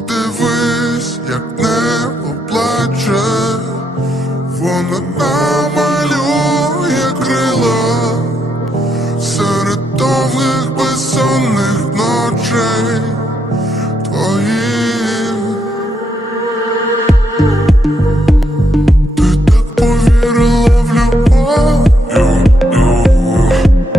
подивись, як не.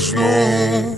snow.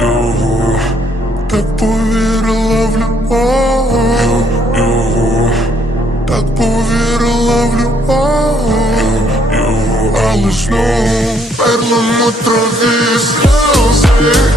його так повірила в любов. Його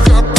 так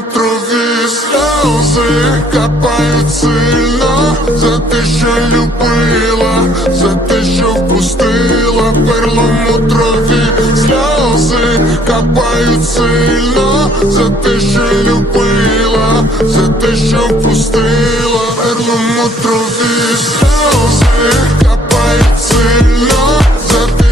Трохи сльози капають сильно. За те, що любила, за те, що впустила. Перлому трохи сльози капають сильно. За те, що любила, за те, що впустила. Перлому трохи сльози